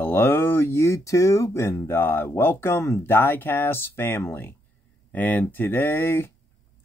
Hello YouTube and uh, welcome Diecast family. And today,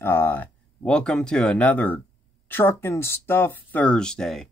uh, welcome to another Truck and Stuff Thursday.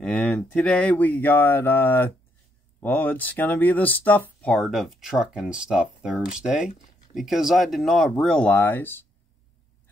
And today we got, uh, well, it's going to be the stuff part of Truck and Stuff Thursday. Because I did not realize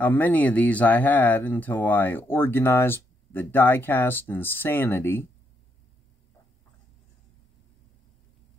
how many of these I had until I organized the Diecast Insanity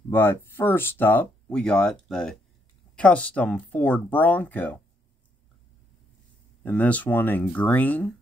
But first up, we got the custom Ford Bronco. And this one in green.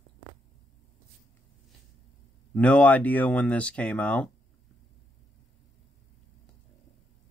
No idea when this came out.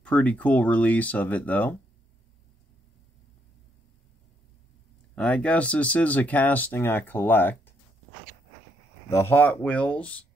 Pretty cool release of it though. I guess this is a casting I collect. The Hot Wheels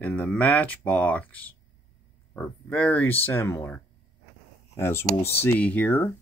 and the Matchbox are very similar, as we'll see here.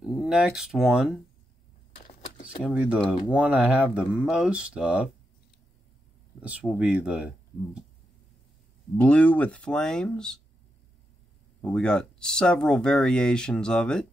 Next one it's going to be the one I have the most of. This will be the blue with flames. But we got several variations of it.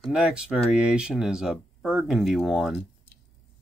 The next variation is a burgundy one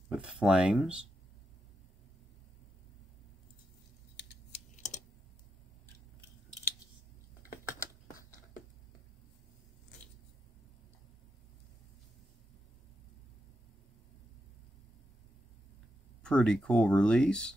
with flames. Pretty cool release.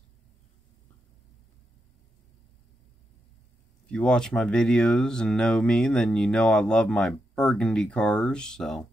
If you watch my videos and know me, then you know I love my burgundy cars, so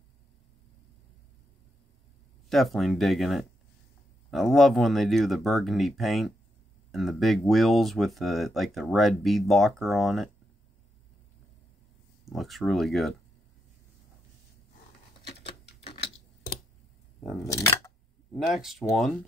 definitely digging it. I love when they do the burgundy paint and the big wheels with the like the red bead locker on it. Looks really good. And the next one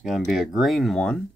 it's going to be a green one.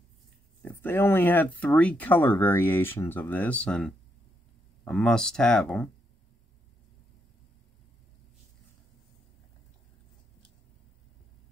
If they only had three color variations of this, and I must have them.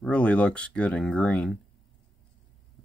Really looks good in green.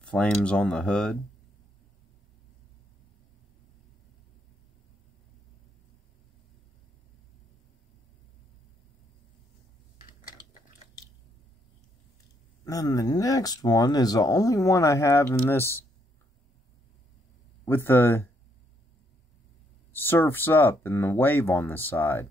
Flames on the hood. Then the next one is the only one I have in this with the surfs up and the wave on the side.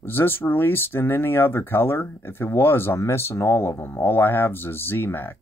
Was this released in any other color? If it was, I'm missing all of them. All I have is a Zamac.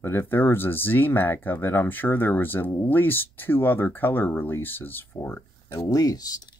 But if there was a Zamac of it, I'm sure there was at least two other color releases for it. At least.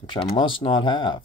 Which I must not have.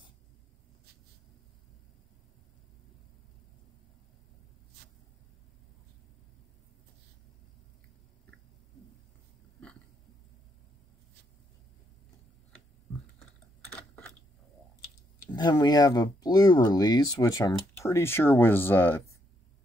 Then we have a blue release, which I'm pretty sure was a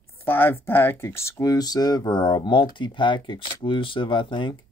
five-pack exclusive or a multi-pack exclusive, I think.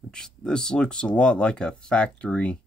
Which this looks a lot like a factory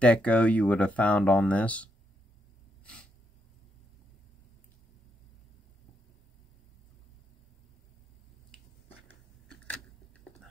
deco you would have found on this.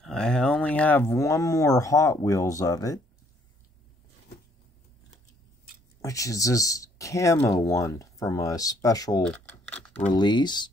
I only have one more Hot Wheels of it. Which is this camo one from a special release.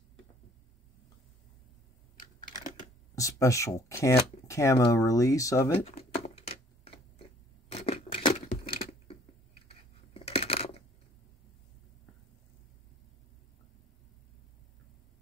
Special cam camo release of it.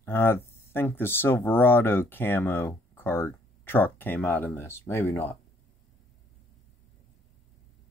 I think the Silverado camo card truck came out in this. Maybe not.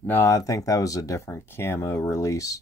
No, I think that was a different camo release.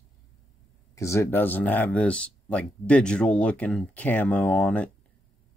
Because it doesn't have this, like, digital looking camo on it.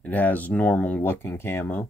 It has normal looking camo.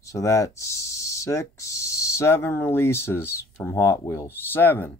So that's six, seven releases from Hot Wheels. Seven.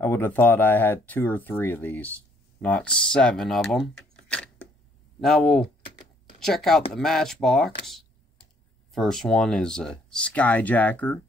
I would have thought I had two or three of these, not seven of them. Now we'll check out the Matchbox. First one is a Skyjacker.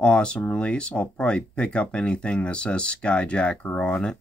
Awesome release. I'll probably pick up anything that says Skyjacker on it.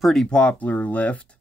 Pretty popular lift.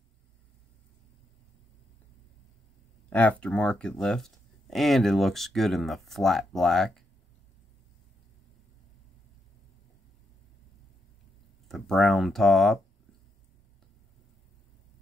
aftermarket lift and it looks good in the flat black the brown top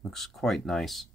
looks quite nice.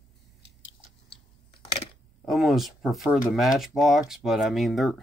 Almost prefer the matchbox but I mean they're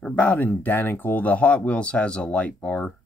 they're about identical. The Hot Wheels has a light bar.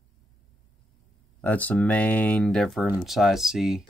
That's the main difference I see.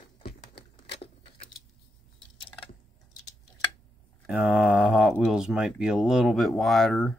Uh, Hot Wheels might be a little bit wider.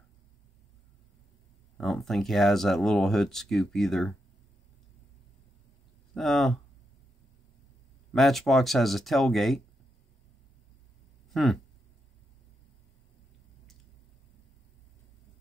I don't think he has that little hood scoop either. So, Matchbox has a tailgate. Hmm.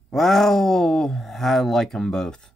Well, I like them both.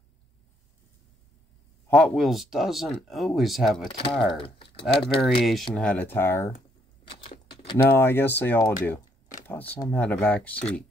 Hot Wheels doesn't always have a tire. That variation had a tire. No, I guess they all do. I thought some had a back seat.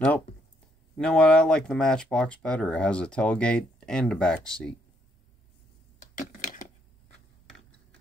Nope. You know what? I like the Matchbox better. It has a tailgate and a back seat.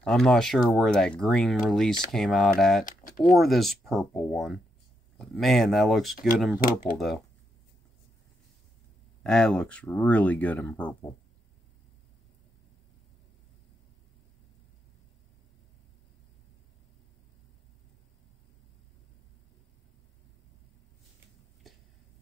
I'm not sure where that green release came out at, or this purple one. But man, that looks good in purple, though. That looks really good in purple.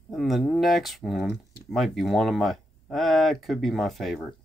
And the next one might be one of my, uh, could be my favorite.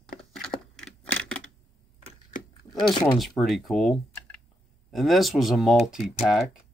This one's pretty cool. And this was a multi-pack.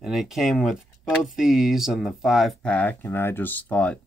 And it came with both these and the five-pack. And I just thought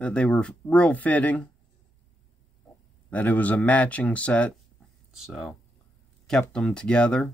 that they were real fitting. That it was a matching set. So, kept them together.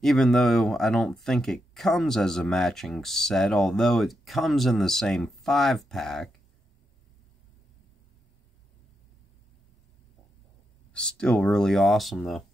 even though I don't think it comes as a matching set, although it comes in the same five pack. Still really awesome though.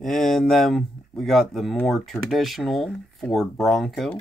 and then we got the more traditional Ford Bronco,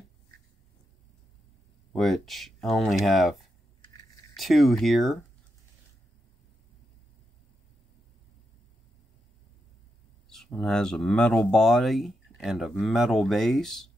which I only have two here. This one has a metal body and a metal base.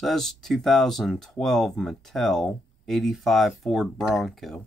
Says 2012 Mattel 85 Ford Bronco.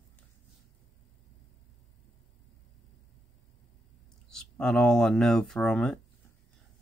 That's about all I know from it.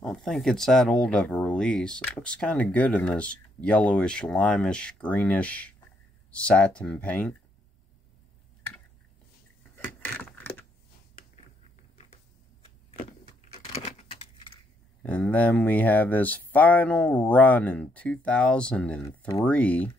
I don't think it's that old of a release. It looks kind of good in this yellowish, limeish, greenish satin paint. And then we have this final run in 2003.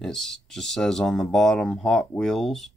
It just says on the bottom Hot Wheels.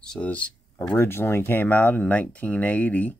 So this originally came out in 1980.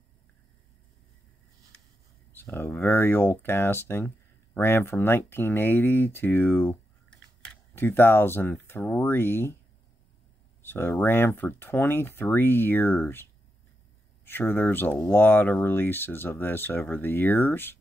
So very old casting. Ran from 1980 to 2003. So it ran for 23 years. Sure, there's a lot of releases of this over the years.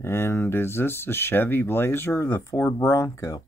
And is this the Chevy Blazer or the Ford Bronco?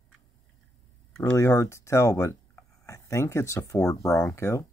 Really hard to tell, but I think it's a Ford Bronco.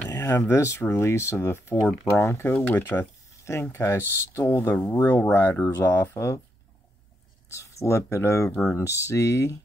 I have this release of the Ford Bronco, which I think I stole the real riders off of. Let's flip it over and see.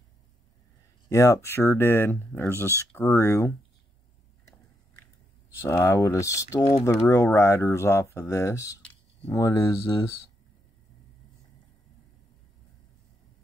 Yep, sure did. There's a screw. So I would have stole the real riders off of this. What is this?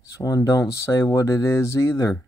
This one don't say what it is either.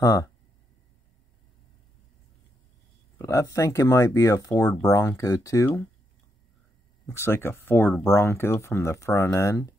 Huh. But I think it might be a Ford Bronco too. Looks like a Ford Bronco from the front end.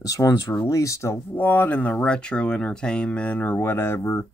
This one's released a lot in the retro entertainment or whatever,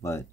but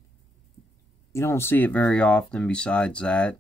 you don't see it very often besides that.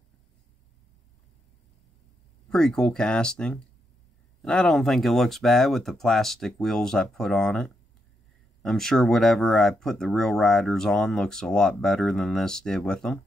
Pretty cool casting. And I don't think it looks bad with the plastic wheels I put on it. I'm sure whatever I put the real riders on looks a lot better than this did with them.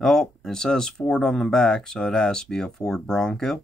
Oh, it says Ford on the back, so it has to be a Ford Bronco.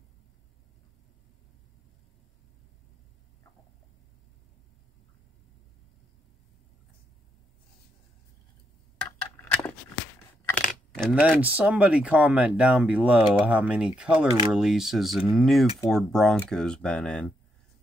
And then somebody comment down below how many color releases the new Ford Bronco's been in.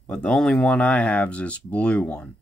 But the only one I have is this blue one.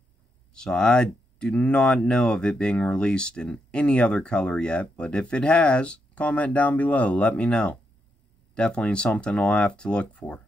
So I do not know of it being released in any other color yet. But if it has, comment down below. Let me know. Definitely something I'll have to look for.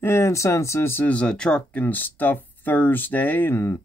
And since this is a truck and stuff Thursday and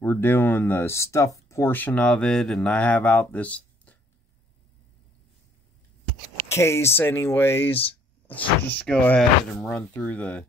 we're doing the stuff portion of it and I have out this case anyways. Let's just go ahead and run through the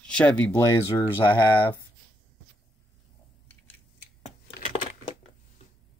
Chevy Blazers I have.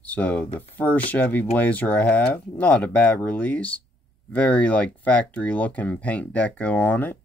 So the first Chevy Blazer I have, not a bad release. Very like factory looking paint deco on it.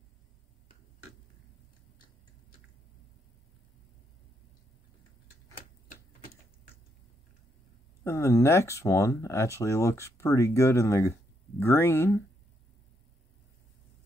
And the next one actually looks pretty good in the green.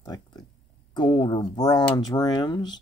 Like the gold or bronze rims.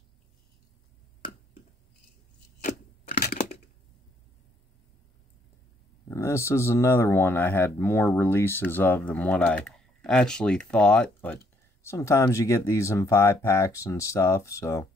And this is another one I had more releases of than what I actually thought. But sometimes you get these in five packs and stuff. So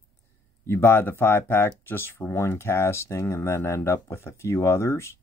you buy the five pack just for one casting and then end up with a few others.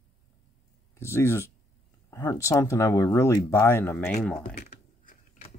Because these aren't something I would really buy in a mainline.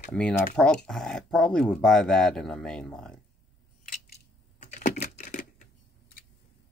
I mean, I, prob I probably would buy that in a mainline.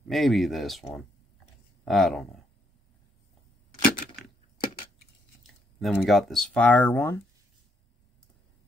Maybe this one. I don't know. Then we got this fire one.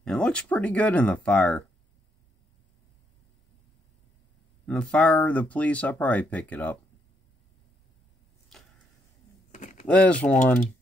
it looks pretty good in the fire. In the fire, the police, I'll probably pick it up. This one,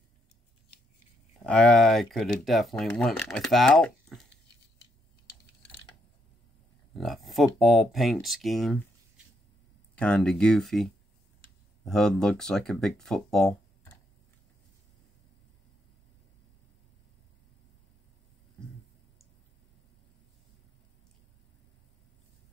I could have definitely went without. The football paint scheme, kind of goofy. The hood looks like a big football.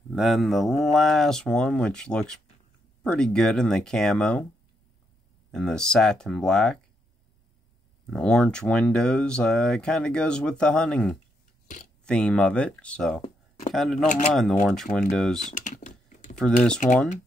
Then the last one, which looks pretty good in the camo, in the satin black. Orange windows uh, kind of goes with the hunting theme of it. So kind of don't mind the orange windows for this one.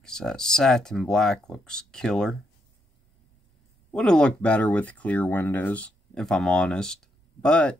Because that satin black looks killer. Would have looked better with clear windows, if I'm honest. But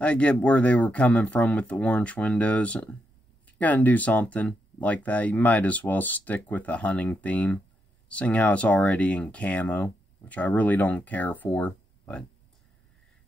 I get where they were coming from with the orange windows. If you're going to do something like that, you might as well stick with the hunting theme. Seeing how it's already in camo, which I really don't care for. But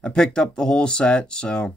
I picked up the whole set, so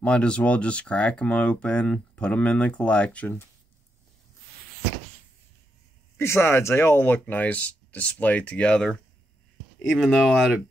might as well just crack them open, put them in the collection. Besides, they all look nice displayed together. Even though I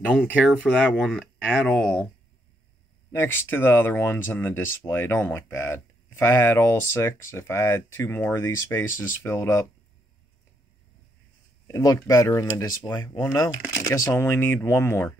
don't care for that one at all next to the other ones in the display. Don't look bad. If I had all six, if I had two more of these spaces filled up, it looked better in the display. Well, no. I guess I only need one more.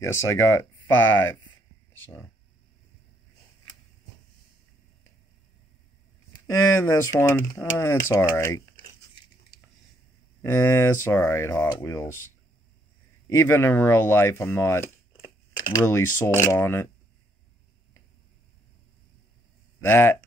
Yes, I got five. So. And this one, uh, it's alright. It's alright, Hot Wheels. Even in real life, I'm not really sold on it. That,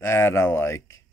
that I like.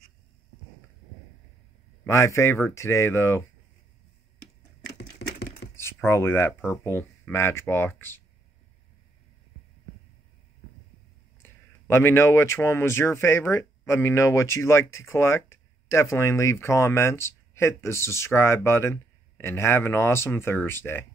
My favorite today, though, is probably that purple Matchbox. Let me know which one was your favorite. Let me know what you like to collect. Definitely leave comments. Hit the subscribe button. And have an awesome Thursday.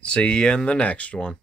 See you in the next one.